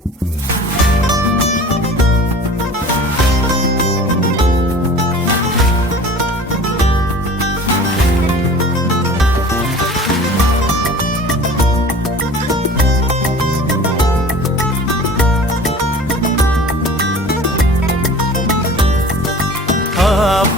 Mm-hmm.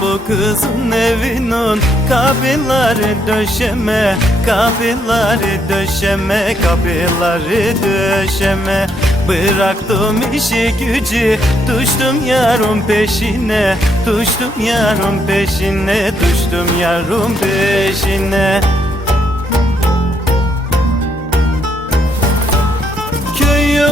Bu kızın evinin kapıları döşeme Kapıları döşeme kapıları döşeme. Bıraktım işi gücü Düştüm yarın peşine. Düştüm yarın peşine Düştüm yarın peşine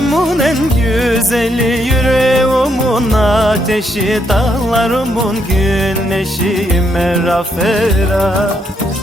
Köyümün en güzeli yüreğimin ateşi Dağlarımın güneşi merafera.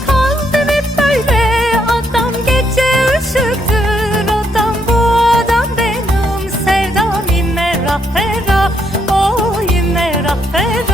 Kaldım hep böyle adam gece ışıktır. Adam bu adam benim sevdam merafera. Oy merafera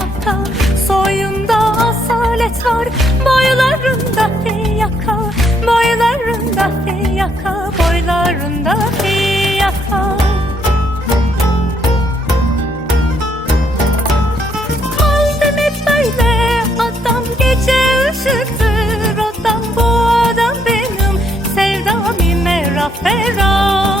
merafera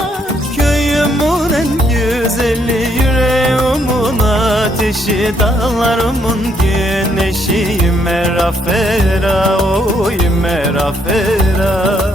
Köyümün en güzeli yüreğimin ateşi Dağlarımın güneşi. Merafera Oy merafera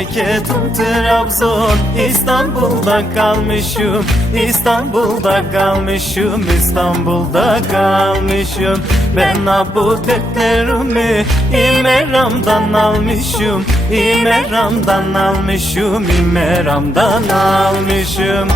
Memleketim Trabzon İstanbul'da kalmışım İstanbul'da kalmışım İstanbul'da kalmışım. Ben ha bu dertlerimi İmeram'dan almışım İmeram'dan almışım İmeram'dan almışım.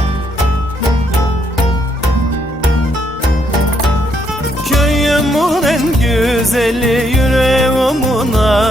Köyümün en güzeli yüreğimin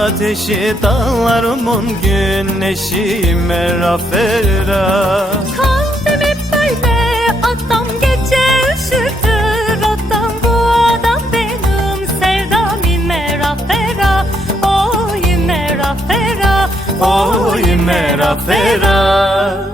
ateşi Dağlarımın güneşi merafera. Kaldım hep böyle adam gece ışıktır. Adam bu adam benim sevdam merafera. Oy merafera Oy merafera